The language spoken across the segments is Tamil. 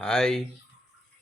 ஹாய்.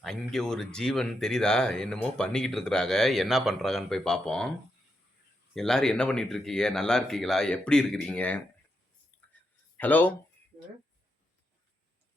அங்கே ஒரு ஜீவன் தெரியுதா? என்னமோ பண்ணிக்கிட்டு இருக்கிறாங்க. என்ன பண்ணுறாங்கன்னு போய் பார்ப்போம். எல்லாரும் என்ன பண்ணிட்டு இருக்கீங்க? நல்லா இருக்கீங்களா? எப்படி இருக்கிறீங்க? ஹலோ.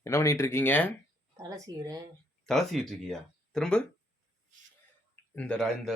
என்ன பண்ணிட்டு இருக்கீங்க? தலை சீவுறேன் தலை சீவிட்டு இருக்கியா? திரும்ப. இந்த இந்த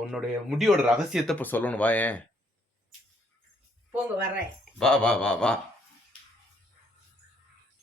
உன்னுடைய முடியோட ரகசியத்தை இப்போ சொல்லணும். வா ஏன்? போங்க வர்றேன். வா வா வா வா.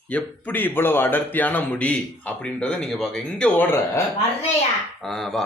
எப்படி இவ்வளவு அடர்த்தியான முடி அப்படின்றத நீங்க பார்க்க எங்க ஓடுற? ஆ வா.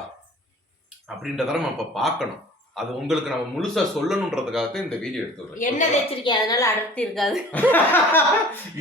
அப்படின்றத நம்ம இப்ப பார்க்கணும். அது உங்களுக்கு நம்ம முழுசா சொல்லணுன்றதுக்காக தான் இந்த வீடியோ எடுத்து என்ன தேய்ச்சிருக்கேன் அதனால அடர்த்தி இருக்காது.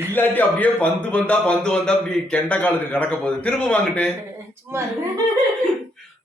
இல்லாட்டி அப்படியே பந்து வந்தா பந்து வந்தா அப்படி கெண்ட காலுக்கு கிடக்க போகுது. திரும்ப வாங்கிட்டு. சும்மா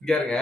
இங்க இருங்க.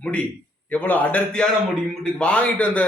முடி. எவ்வளவு அடர்த்தியான முடி. முடி வாங்கிட்டு வந்த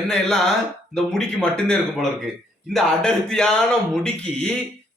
எண்ணெய் எல்லாம் இந்த முடிக்கு மட்டும்தான் இருக்கும் போல இருக்கு. இந்த அடர்த்தியான முடிக்கு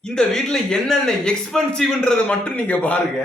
இந்த வீட்டுல என்னென்ன எக்ஸ்பென்சிவ்ன்றத மட்டும் நீங்க பாருங்க.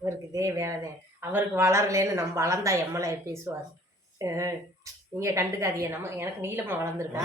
இவருக்கு இதே வேலைதான். அவருக்கு வளரலன்னு நம்ம வளர்ந்தா எம்மல பேசுவார். நீங்க கண்டுக்காதீங்க. நம்ம எனக்கு நீளமா வளர்ந்துருக்கா?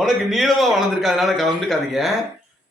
உனக்கு நீளமா வளர்ந்துருக்கு? அதனால கலந்துக்காதீங்க.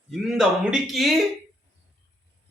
இந்த முடிக்கு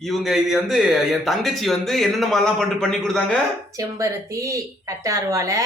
இவங்க இது வந்து என் தங்கச்சி வந்து என்னென்ன மாதிரிலாம் பண்ணி பண்ணி கொடுத்தாங்க? செம்பருத்தி கட்டார்வாழை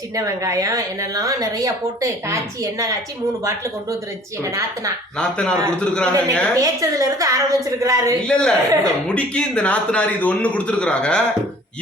சின்ன வெங்காயம் என்னெல்லாம் நிறைய போட்டு காய்ச்சி எண்ணெய் காய்ச்சி மூணு பாட்டில் கொண்டு வந்துருச்சு எங்க நாத்தனா. நாத்தனார் கொடுத்துருக்குறாங்க. இன்னைக்கு தேய்ச்சதுல இருந்து ஆரம்பிச்சிருக்கிறாரு இல்ல இல்ல இந்த முடிக்கு இந்த நாத்தனார் இது ஒண்ணு கொடுத்துருக்குறாங்க.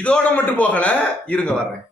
இதோட மட்டும் போகல. இருங்க வர்றேன்.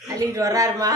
அள்ளிட்டு வர்றாருமா?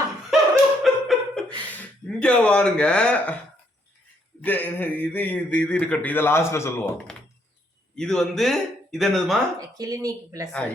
இங்க பாருங்க. இது இது இது இது இருக்கட்டும். இதை லாஸ்ட்ல சொல்லுவோம். இது வந்து இது என்னதுமா?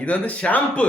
இது வந்து ஷாம்பு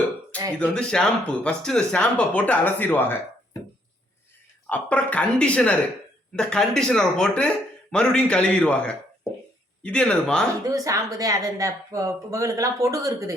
இது வந்து ஷாம்பு ஃபர்ஸ்ட் இந்த ஷாம்பை போட்டு அலசிடுவாங்க. அப்புறம் கண்டிஷனர் இந்த கண்டிஷனரை போட்டு மறுபடியும் கழுவிடுவாங்க. இது என்னதுமா? இதுவும் சாம்புதே அது இந்த பொடுகு இருக்குது.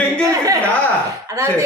எங்க இருக்குடா அதாவது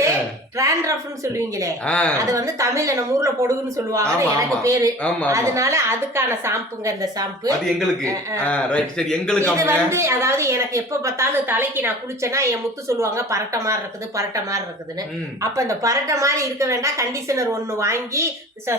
டிராண்ட்ரஃப்னு சொல்லுவீங்களே அது வந்து தமிழ்ல நம்ம ஊர்ல பொடுகுன்னு சொல்லுவாங்க எனக்கு. பேரு. அதனால அதுக்கான ஷாம்புங்க இந்த ஷாம்பு. அது எங்களுக்கு. ரைட் சரி எங்களுக்கு இது வந்து அதாவது எனக்கு எப்ப பார்த்தாலும் தலைக்கு நான் குளிச்சேன்னா என் முத்து சொல்லுவாங்க பரட்ட மாதிரி இருக்குது பரட்ட மாதிரி இருக்குதுன்னு. அப்ப இந்த பரட்ட மாதிரி இருக்க வேண்டாம் கண்டிஷனர் ஒண்ணு வாங்கி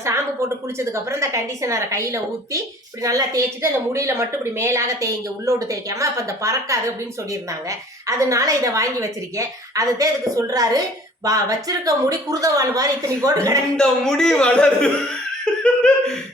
ஷாம்பு போட்டு குளிச்சதுக்கு அப்புறம் இந்த கண்டிஷனரை கையில ஊத்தி இப்படி நல்லா தேய்ச்சிட்டு அந்த முடியில மட்டும் இப்படி மேலாக தேய்ங்க உள்ளோட்டு தேய்க்காம அப்ப அந்த பறக்காது அப்படின்னு சொல்லியிருந்தாங்க. அதனால இதை வாங்கி வச்சிருக்கேன். அதுதான் இதுக்கு சொல்றாரு. வா- வச்சிருக்க முடி குருதவாள் மாதிரி இத்தனை போட்டு இந்த முடி வளருது.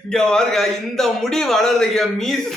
இங்க பாருங்க இந்த முடி வளருதுங்க மீஸ்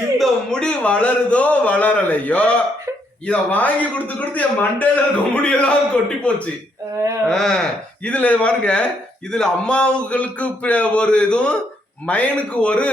இந்த முடி வளருதோ வளரலையோ இத வாங்கி கொடுத்து கொடுத்து என் மண்டையில இருக்க முடியெல்லாம் கொட்டி போச்சு. இதுல பாருங்க இதுல அம்மாவுகளுக்கு ஒரு இதுவும் மயனுக்கு ஒரு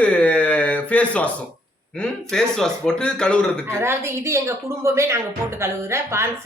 ஃபேஸ் வாஷும் ம் ஃபேஸ் வாஷ் போட்டு கழுவுறதுக்கு. அதாவது இது எங்க குடும்பமே நாங்க போட்டு கழுவுற பான்ஸ்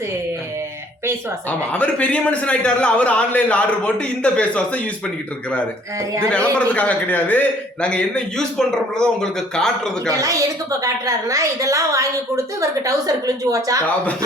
பேஸ் வாஷ் ஆமா அவர் பெரிய மனுஷன் ஆயிட்டார்ல அவர் ஆன்லைன்ல ஆர்டர் போட்டு இந்த ஃபேஸ் வாஷை யூஸ் பண்ணிக்கிட்டு இருக்கிறாரு. இது விளம்பரத்துக்காக கிடையாது. நாங்க என்ன யூஸ் பண்றோம்ன்றத உங்களுக்கு காட்டுறதுக்காக. இதெல்லாம் எதுக்கு இப்ப காட்டுறாருன்னா இதெல்லாம் வாங்கி கொடுத்து இவருக்கு டவுசர் கிழிஞ்சு போச்சா.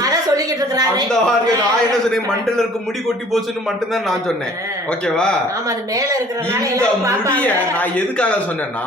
அத சொல்லிக்கிட்டு இருக்கிறாரு. அந்த வார்த்தை நான் என்ன சொன்னேன்? மண்டல இருக்க முடி கொட்டி போச்சுன்னு மட்டும்தான் நான் சொன்னேன். ஓகேவா ஆமா அது மேல இருக்கிறனால இந்த முடிய நான் எதுக்காக சொன்னேன்னா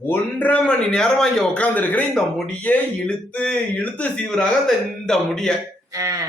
ஒன்றரை மணி நேரமா இங்க உட்கார்ந்து இருக்கிற இந்த முடியை இழுத்து இழுத்து சீவுறாங்க இந்த இந்த முடிய.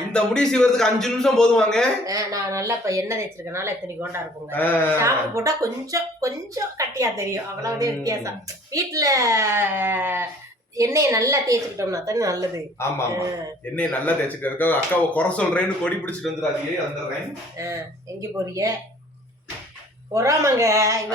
இந்த முடி சீவுறதுக்கு அஞ்சு நிமிஷம் போதுவாங்க நான் நல்லா இப்ப எண்ணெய் தேய்ச்சிருக்கனால எத்தனை கொண்டா இருக்குங்க. ஷாம்பு போட்டா கொஞ்சம் கொஞ்சம் கட்டியா தெரியும். அவ்வளவுதான் வித்தியாசம். வீட்டுல எண்ணெயை நல்லா தேய்ச்சிக்கிட்டோம்னா தானே நல்லது. ஆமா ஆமா என்னைய நல்லா தேய்ச்சிட்டு இருக்க அக்காவை குறை சொல்றேன்னு கொடி பிடிச்சிட்டு வந்துடாதீங்க வந்துடுறேன் எங்க போறீங்க? பொறாமங்க.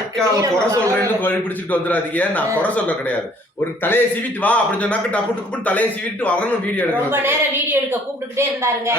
அக்காவை குறை சொல்றேன்னு பிடிச்சிட்டு வந்துடாதீங்க. நான் குறை சொல்ல கிடையாது. ஒரு தலையை சீவிட்டு வா அப்படின்னு சொன்னாக்க டப்பு டப்புன்னு தலையை சீவிட்டு வரணும் வீடியோ ரொம்ப எடுக்கிறது நேரம் வீடியோ எடுக்க கூப்பிட்டுக்கிட்டே இருந்தாருங்க.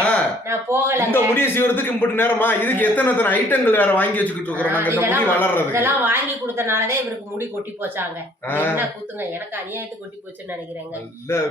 நான் போகல இந்த முடியை சீவுறதுக்கு இம்புட்டு நேரமா? இதுக்கு எத்தனை எத்தனை ஐட்டங்கள் வேற வாங்கி வச்சுக்கிட்டு இருக்கிறோம் நாங்க இந்த முடி இதெல்லாம் வளர்றதுக்கு? இதெல்லாம் வாங்கி கொடுத்தனாலதான் இவருக்கு முடி கொட்டி போச்சாங்க. என்ன கூத்துங்க? எனக்கு அநியாயத்து கொட்டி போச்சுன்னு நினைக்கிறேங்க.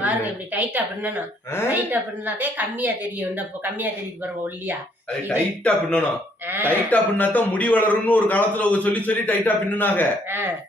பாருங்க இப்படி டைட்டா பின்னணும். ஆ? டைட்டா பின்னாதே கம்மியா தெரியும். இந்த கம்மியா தெரியுது பாருங்க ஒல்லியா. அது டைட்டா பின்னணும். டைட்டா பின்னாதான் முடி வளரும்னு ஒரு காலத்துல சொல்லி சொல்லி டைட்டா பின்னுனாங்க.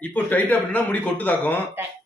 இப்போ டைட்டா பின்னா முடி கொட்டுதாக்கும்.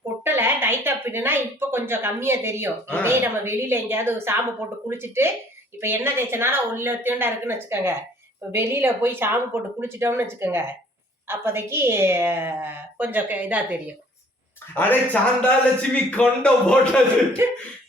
கொட்டல டைட்டா பின்னா இப்ப கொஞ்சம் கம்மியா தெரியும். இதே நம்ம வெளியில எங்கேயாவது சாம்பு போட்டு குளிச்சுட்டு இப்ப எண்ணெய் தேய்ச்சனால உள்ள தேண்டா இருக்குன்னு வச்சுக்கோங்க. இப்ப வெளியில போய் சாம்பு போட்டு குளிச்சிட்டோம்னு வச்சுக்கோங்க. அப்போதைக்கு கொஞ்சம் இதா தெரியும். அடே சாந்தா லட்சுமி கொண்ட போட்டது.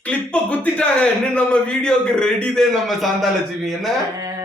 கிளிப்ப குத்திட்டாங்க. இன்னும் நம்ம வீடியோக்கு ரெடிதே நம்ம சாந்தா லட்சுமி. என்ன?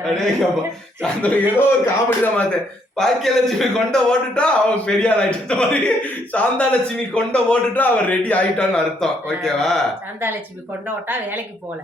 அடே அப்பா, சாந்தா ஏதோ ஒரு காமெடி தான் பார்த்தேன். பாக்கியலட்சுமி கொண்ட ஓட்டுட்டா அவன் பெரிய ஆள் ஆயிட்ட மாதிரி சாந்தா லட்சுமி கொண்ட ஓட்டுட்டா அவன் ரெடி ஆயிட்டான்னு அர்த்தம். ஓகேவா? சாந்தாலட்சுமி கொண்ட விட்டா வேலைக்கு போல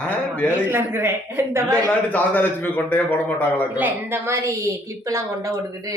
வேலைக்கு வீட்டுல இருக்கிறேன். இந்த இந்த மாதிரி நாட்டு சாந்தா லட்சுமி கொண்டையே போட இல்ல மாட்டாங்களா இந்த மாதிரி கிளிப் எல்லாம் கொண்ட விட்டுக்கிட்டு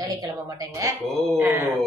வேலைக்கு கிளம்ப மாட்டேங்க.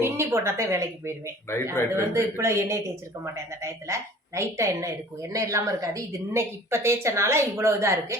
பின்னி போட்டாதான் வேலைக்கு போயிருவேன் ரைட் அது வந்து இப்ப எண்ணெய் தேய்ச்சிருக்க மாட்டேன் அந்த டயத்துல லைட்டா எண்ணெய் இருக்கும் எண்ணெய் இல்லாம இருக்காது. இது இன்னைக்கு இப்ப தேய்ச்சனால இவ்வளவு இதா இருக்கு.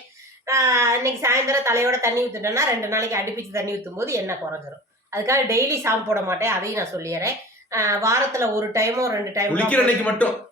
இன்னைக்கு சாயந்தரம் தலையோட தண்ணி ஊத்துட்டேன்னா ரெண்டு நாளைக்கு அடிப்பிச்சு தண்ணி ஊற்றும் போது எண்ணெய் குறைஞ்சிரும். அதுக்காக டெய்லி சாம்பு போட மாட்டேன் அதையும் நான் சொல்லிடுறேன். ஆஹ் வாரத்துல ஒரு டைமோ ரெண்டு குளிக்கிற டைம் அன்னைக்கு மட்டும்.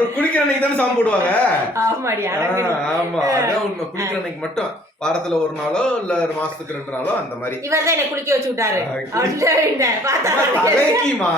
அப்புறம் குளிக்கிற அன்னைக்கு தானே சாம்பு போடுவாங்க? ஆமாடி ஆமா. அதான் உண்மை. குளிக்கிற அன்னைக்கு மட்டும் வாரத்துல ஒரு நாளோ இல்ல ஒரு மாசத்துக்கு ரெண்டு நாளோ அந்த மாதிரி. இவர் தான் என்ன குளிக்க வச்சு விட்டாரு. தலைக்கிமா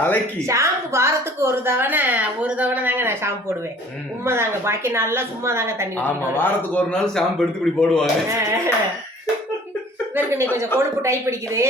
தலைக்கு. ஷாம்பு வாரத்துக்கு ஒரு தவணை ஒரு தவணை தாங்க நான் ஷாம்பு போடுவேன். உண்மைதாங்க. பாக்கி நாள்லாம் சும்மா தாங்க தண்ணி ஆமா வாரத்துக்கு ஒரு நாள் ஷாம்பு எடுத்து இப்படி போடுவாங்க. இவருக்கு நீ கொஞ்சம் கொழுப்பு டைப் அடிக்குது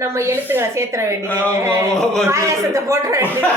நம்ம எழுத்துக்களை சேர்த்துற வேண்டியது. பாயாசத்தை போட்டுற வேண்டியது.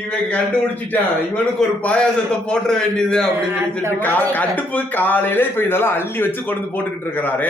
இவன் கண்டுபிடிச்சிட்டான். இவனுக்கு ஒரு பாயாசத்தை போட்டுற வேண்டியது அப்படின்னு சொல்லிட்டு. கடுப்பு காலையில இப்ப இதெல்லாம் அள்ளி வச்சு கொண்டு போட்டுக்கிட்டு இருக்கிறாரு.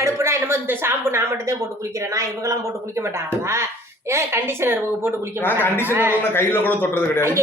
கடுப்புனா என்னமோ இந்த ஷாம்பு நான் மட்டும் தான் போட்டு குளிக்கிறேன்? நான் இவங்கெல்லாம் போட்டு குளிக்க மாட்டாங்களா? ஏன் கண்டிஷனர் போட்டு குளிக்க நான் மாட்டாங்க. கண்டிஷனர் கையில கூட தொட்டது கிடையாது.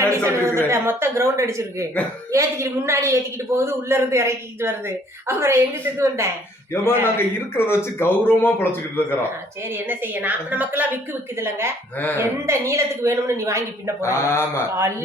கண்டிஷனர் மொத்த கிரவுண்ட் அடிச்சிருக்கு. ஏத்திக்கிட்டு முன்னாடி ஏத்திக்கிட்டு போகுது உள்ள இருந்து இறக்கிக்கிட்டு வருது. அப்புறம் வந்தேன் ஏம்மா நாங்க இருக்கிறத வச்சு கௌரவமா பொழைச்சுக்கிட்டு இருக்கிறோம். சரி என்ன செய்ய? நான் நமக்கெல்லாம் விக்கு விக்குது இல்லைங்க. எந்த நீளத்துக்கு வேணும்னு நீ வாங்கி பின்ன போற. ஆமா.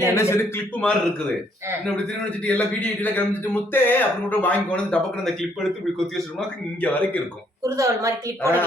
என்ன சரி கிளிப் மாதிரி இருக்குது. இன்னும் இப்படி திரும்பி வச்சுட்டு எல்லா வீடியோ கிளம்பிட்டு முத்தே அப்படி மட்டும் வாங்கி கொண்டு டபக்குன்னு அந்த கிளிப் எடுத்து இப்படி கொத்தி இங்க வரைக்கும் இருக்கும். குருதவள் மாதிரி கிளிப் அது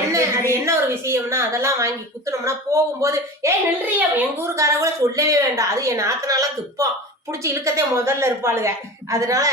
என்ன அது என்ன ஒரு விஷயம்னா அதெல்லாம் வாங்கி குத்துனோம்னா போகும்போது ஏய் நில்றியா எங்க ஊருக்காரங்க கூட சொல்லவே வேண்டாம். அது என் ஆத்தனாலாம் துப்பம். புடிச்சு இழுக்கத்தே முதல்ல இருப்பாளுங்க அதனால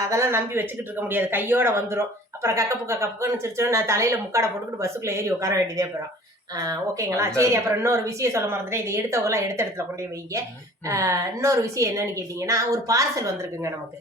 அதெல்லாம் நம்பி வச்சுக்கிட்டு இருக்க முடியாது. கையோட வந்துரும். அப்புறம் கக்கப்பு கக்கப்புன்னு சிரிச்சோம் நான் தலையில முக்காடை போட்டுக்கிட்டு பஸ்ஸுக்குள்ள ஏறி உட்கார வேண்டியதே அப்புறம். ஓகேங்களா? சரி அப்புறம் இன்னொரு விஷயம் சொல்ல மறந்துட்டேன். இதை எடுத்தவங்க எல்லாம் எடுத்த இடத்துல கொண்டு வைங்க. ஆஹ் இன்னொரு விஷயம் என்னன்னு கேட்டீங்கன்னா ஒரு பார்சல் வந்திருக்குங்க நமக்கு.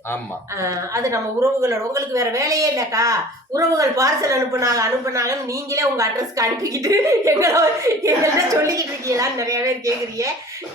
அது நம்ம உறவுகளோட உங்களுக்கு வேற வேலையே இல்லக்கா. உறவுகள் பார்சல் அனுப்புனாங்க அனுப்புனாங்கன்னு நீங்களே உங்க அட்ரஸ்க்கு அனுப்பிக்கிட்டு எங்களை எங்கள்கிட்ட சொல்லிக்கிட்டு இருக்கீங்களான்னு நிறைய பேர் கேக்குறீங்க.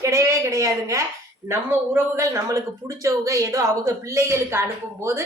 கிடையவே கிடையாதுங்க. நம்ம உறவுகள் நம்மளுக்கு பிடிச்சவங்க ஏதோ அவங்க பிள்ளைகளுக்கு அனுப்பும் போது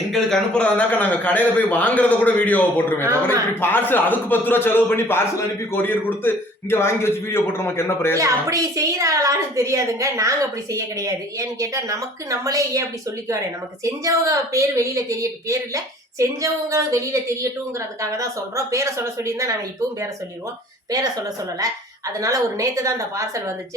எங்களுக்கு அனுப்புறதாக்கா நாங்க கடையில போய் வாங்குறத கூட வீடியோவை போட்டுருவேன். அப்புறம் இப்படி பார்சல் அதுக்கு பத்து ரூபா செலவு பண்ணி பார்சல் அனுப்பி கொரியர் கொடுத்து இங்க வாங்கி வச்சு வீடியோ போட்டு நமக்கு என்ன பிரயோஜனம்? அப்படி செய்யறாங்களான்னு தெரியாதுங்க. நாங்க அப்படி செய்ய கிடையாது. ஏன்னு கேட்டா நமக்கு நம்மளே ஏன் அப்படி சொல்லிக்குவானே நமக்கு செஞ்சவங்க பேர் வெளியில தெரியட்டும் பேர் இல்ல செஞ்சவங்க வெளியில தெரியட்டும்ங்கிறதுக்காக தான் சொல்றோம். பேரை சொல்ல சொல்லியிருந்தா நாங்க இப்பவும் பேரை சொல்லிடுவோம். பேரை சொல்ல சொல்லல. அதனால ஒரு நேத்து தான் அந்த பார்சல் வந்துச்சு.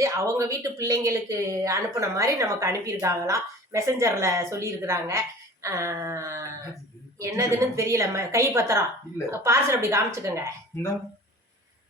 அவங்க வீட்டு பிள்ளைங்களுக்கு அனுப்புன மாதிரி நமக்கு அனுப்பியிருக்காங்களாம் மெசஞ்சர்ல சொல்லியிருக்கிறாங்க. என்னதுன்னு தெரியல. கை பத்திரம். பார்சல் அப்படி காமிச்சுக்கோங்க. இந்தா.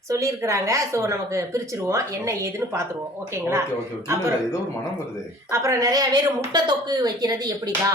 சொல்லியிருக்கிறாங்க. ஸோ நமக்கு பிரிச்சிருவோம். என்ன ஏதுன்னு பார்த்துருவோம் ஓகேங்களா? Okay okay okay. அப்புறம்- இல்ல, ஏதோ ஒரு மனம் வருது. அப்புறம் நிறைய பேர் முட்டை தொக்கு வைக்கிறது எப்படிக்கா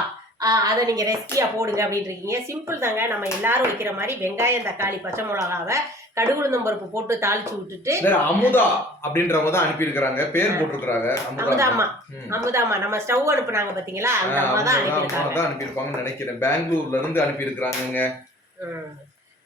அதை நீங்க ரெசிபியா போடுங்க அப்படின்னு இருக்கீங்க. சிம்பிள் தாங்க. நம்ம எல்லாரும் வைக்கிற மாதிரி வெங்காயம் தக்காளி பச்சை மிளகாவை கடுகுளுந்தம் பருப்பு போட்டு தாளிச்சு விட்டுட்டு அமுதா அப்படின்றவங்க தான் அனுப்பி இருக்காங்க பேர் போட்டிருக்காங்க அமுதா அமுதாம்மா ம். அமுதாம்மா நம்ம ஸ்டவ் அனுப்புனாங்க பாத்தீங்களா? அந்த அம்மா தான் தான் அனுப்பியிருப்பாங்கன்னு நினைக்கிறேன். பெங்களூர்ல இருந்து அனுப்பி இருக்காங்க.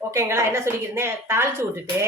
ஓகேங்களா? என்ன சொல்லிக்கிறேன் தாளிச்சு விட்டுட்டு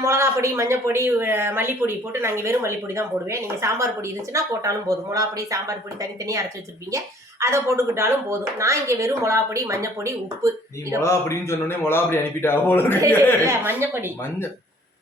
மிளகா பொடி மஞ்சள் பொடி அஹ், மல்லிப்பொடி போட்டு நாங்கள் வெறும் மல்லிப்பொடி தான் போடுவேன். நீங்கள் சாம்பார் பொடி இருந்துச்சுன்னா போட்டாலும் போதும். மிளகா பொடி சாம்பார் பொடி தனித்தனியாக அரைச்சி வச்சிருப்பீங்க. அதை போட்டுக்கிட்டாலும் போதும். நான் இங்கே வெறும் மிளகா பொடி மஞ்சள் பொடி உப்பு. மிளகா அப்படின்னு சொன்னோடனே மிளகா அப்படி அனுப்பிட்டா போல இருக்கு. இல்ல, மஞ்சள் பொடி மஞ்சள்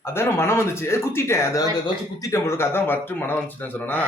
அதான மனம் வந்துச்சு. குத்திட்டேன். அதாவது ஏதாச்சும் குத்திட்டேன் போல இருக்கு. அதான் வட்டு மனம் வந்துச்சுன்னு சொன்னா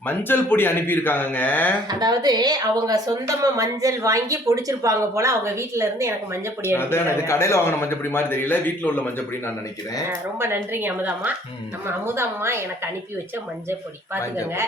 மஞ்சள் பொடி அனுப்பி இருக்காங்கங்க அதாவது அவங்க சொந்தமா மஞ்சள் வாங்கி பொடிச்சிருப்பாங்க போல அவங்க வீட்ல இருந்து எனக்கு மஞ்சள் பொடி அதான் இது. கடையில வாங்கின மஞ்சள் பொடி மாதிரி தெரியல. வீட்ல உள்ள மஞ்சள் பொடி நான் நினைக்கிறேன். ரொம்ப நன்றிங்க அமுதாம்மா. ம். நம்ம அமுதாம்மா எனக்கு அனுப்பி வச்ச மஞ்சள் பொடி. பாத்துக்கோங்க.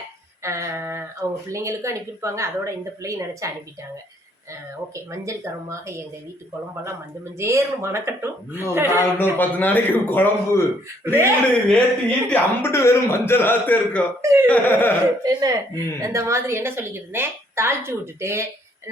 ஆஹ், அவங்க பிள்ளைங்களுக்கும் அனுப்பியிருப்பாங்க. அதோட இந்த பிள்ளையும் நினைச்சு அனுப்பிட்டாங்க. ஓகே. மஞ்சள் தரமாக எங்க வீட்டு குழம்பெல்லாம் மஞ்சள் மஞ்சேர்னு மணக்கட்டும். இன்னொரு பத்து நாளைக்கு குழம்பு. வீடு வேட்டு ஈட்டி அம்பிட்டு வெறும் மஞ்சளாத்தே இருக்கும். என்ன. அந்த மாதிரி என்ன சொல்லிக்கிட்டு இருந்தேன் தாளிச்சு விட்டுட்டு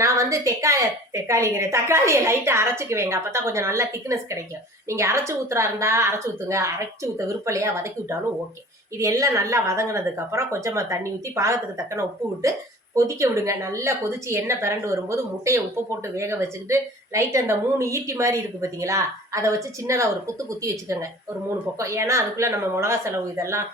நான் வந்து தெக்காளி தெக்காளிங்கிறேன் தக்காளியை லைட்டா அரைச்சிக்குவேங்க. அப்பதான் கொஞ்சம் நல்ல திக்னஸ் கிடைக்கும். நீங்க அரைச்சு ஊத்துறா இருந்தா அரைச்சு ஊத்துங்க. அரைச்சு ஊத்த விருப்பலையா வதக்கி விட்டாலும் ஓகே இது எல்லாம் நல்லா வதங்கினதுக்கு அப்புறம் கொஞ்சமா தண்ணி ஊத்தி பாகத்துக்கு தக்கன உப்பு விட்டு கொதிக்க விடுங்க. நல்லா கொதிச்சு எண்ணெய் பிறண்டு வரும்போது முட்டையை உப்பு போட்டு வேக வச்சுக்கிட்டு லைட் அந்த மூணு ஈட்டி மாதிரி இருக்கு பாத்தீங்களா? அதை வச்சு சின்னதா ஒரு குத்து குத்தி வச்சுக்கோங்க. ஒரு மூணு பக்கம். ஏன்னா அதுக்குள்ள நம்ம மிளகா செலவு இதெல்லாம்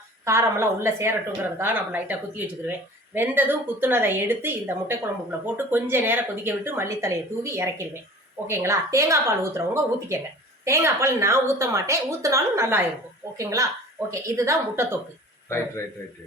காரமெல்லாம் உள்ள சேரட்டுங்கிறதுக்காக நம்ம லைட்டா குத்தி வச்சுக்கிடுவேன் வெந்ததும் குத்துனதை எடுத்து இந்த முட்டை குழம்புக்குள்ள போட்டு கொஞ்ச நேரம் கொதிக்க விட்டு மல்லித்தலையை தூவி இறக்கிடுவேன் ஓகேங்களா? தேங்காய் பால் ஊத்துறவங்க ஊத்திக்கங்க. தேங்காய் பால் நான் ஊத்த மாட்டேன். ஊத்துனாலும் நல்லா இருக்கும். ஓகேங்களா? ஓகே இதுதான் முட்டை தொக்கு. ரைட் ரைட் ரைட்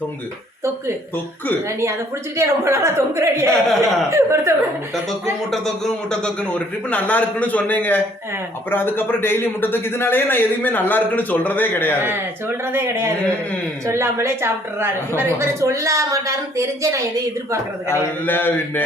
தொங்கு. தொக்கு. தொக்கு. நீ அதை புடிச்சுக்கிட்டே ரொம்ப நாளா தொங்குறடி முட்டை தொக்கு முட்டை தொக்கு முட்டை தொக்குன்னு. ஒரு ட்ரிப் நல்லா இருக்குன்னு சொன்னீங்க. அப்புறம் அதுக்கப்புறம் டெய்லி முட்டை தொக்கு. இதனாலயே நான் எதுவுமே நல்லா இருக்குன்னு சொல்றதே கிடையாது. சொல்றதே கிடையாது. சொல்லாமலே சாப்பிட்டுறாரு. இவர் இவர் சொல்ல மாட்டாருன்னு தெரிஞ்சே நான் எதையும் எதிர்பார்க்கறது கிடையாது.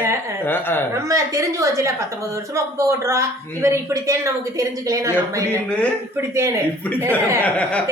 நம்ம தெரிஞ்சு வச்சுல பத்தொன்பது வருஷமா குப்பை ஓட்டுறோம் இவர் இப்படித்தேன்னு நமக்கு தெரிஞ்சுக்கலைன்னா நம்ம இப்படித்தேன்னு. இப்படி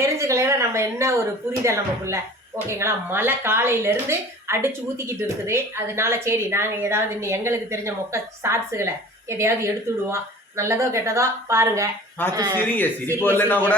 தெரிஞ்சுக்கலைன்னா நம்ம என்ன ஒரு புரிதல் நமக்குள்ள? ஓகேங்களா? மழை காலையில இருந்து அடிச்சு ஊத்திக்கிட்டு இருக்குது. அதனால சரி நாங்க ஏதாவது இன்னும் எங்களுக்கு தெரிஞ்ச மொக்க ஷார்ட்ஸுகளை எதையாவது எடுத்து விடுவோம். நல்லதோ கெட்டதோ பாருங்க. பார்த்து சிரிங்க சிரிப்பு சிரிங்க, வரலன்னா கூட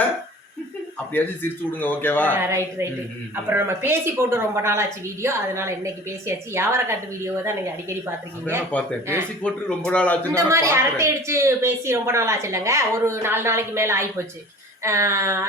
அப்படியாச்சும் சிரிச்சு விடுங்க ஓகேவா? Right right. அப்புறம் நம்ம பேசி போட்டு ரொம்ப நாளாச்சு வீடியோ. அதனால இன்னைக்கு பேசியாச்சு. வியாபார காட்டு வீடியோவை தான் நீங்க அடிக்கடி பாத்திருக்கீங்க பார்த்தேன். பேசி போட்டு ரொம்ப நாள் ஆச்சு இந்த மாதிரி அரட்டை அடிச்சு பேசி ரொம்ப நாள் ஆச்சு இல்லைங்க? ஒரு நாலு நாளைக்கு மேல ஆயிப்போச்சு. ஆஹ்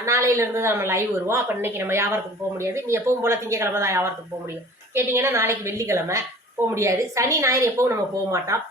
நாளையிலேருந்து தான் நம்ம லைவ் வருவோம். அப்போ இன்றைக்கி நம்ம வியாபாரத்துக்கு போக முடியாது? நீ எப்பவும் போல திங்கக்கிழமை தான் வியாபாரத்துக்கு போக முடியும். கேட்டிங்கன்னா நாளைக்கு வெள்ளிக்கிழமை போக முடியாது. சனி ஞாயிறு எப்பவும் நம்ம போக மாட்டோம்.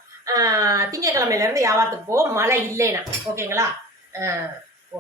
திங்கக்கிழமையிலேருந்து வியாபாரத்துக்கு போவோம். மழை இல்லைனா ஓகேங்களா?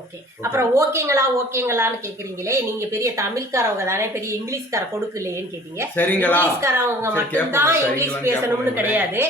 ஓகே அப்புறம் ஓகேங்களா ஓகேங்களான்னு கேக்குறீங்களே நீங்க பெரிய தமிழ்காரவங்க தானே பெரிய இங்கிலீஷ்கார கொடுக்கலையேன்னு கேட்டீங்க. சரிங்களா? இங்கிலீஷ்காரவங்க மட்டும்தான் இங்கிலீஷ் பேசணும்னு. கிடையாது.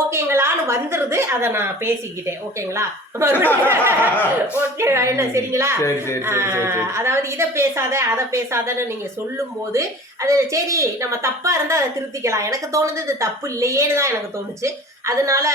ஓகேங்களான்னு வந்துருது அதை நான் பேசிக்கிட்டேன். ஓகேங்களா? ஓகே இல்ல சரிங்களா? அதாவது இதை பேசாத அதை பேசாதன்னு நீங்க சொல்லும் போது அது சரி நம்ம தப்பா இருந்தா அதை திருத்திக்கலாம். எனக்கு தோணுது இது தப்பு இல்லையேன்னு தான் எனக்கு தோணுச்சு. அதனால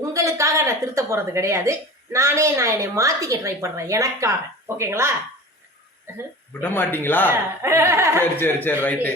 உங்களுக்காக நான் திருத்த போறது கிடையாது. நானே நான் என்னை மாத்திக்க ட்ரை பண்றேன் எனக்காக. ஓகேங்களா? விட மாட்டீங்களா? சரி சரி சரி ரைட்டு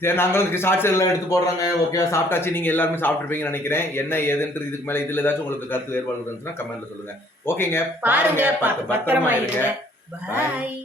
சரி நாங்களுக்கு ஷார்ட்ஸ் எல்லாம் எடுத்து போடுறாங்க. ஓகே சாப்பிட்டாச்சு நீங்க எல்லாருமே சாப்பிட்டுருப்பீங்கன்னு நினைக்கிறேன். என்ன ஏதுன்றது இதுக்கு மேல இதுல ஏதாச்சும் உங்களுக்கு கருத்து வேறுபாடு இருந்துச்சுன்னா கமெண்ட்ல சொல்லுங்க. ஓகேங்க பாருங்க பத்திரமா இருங்க. பாய்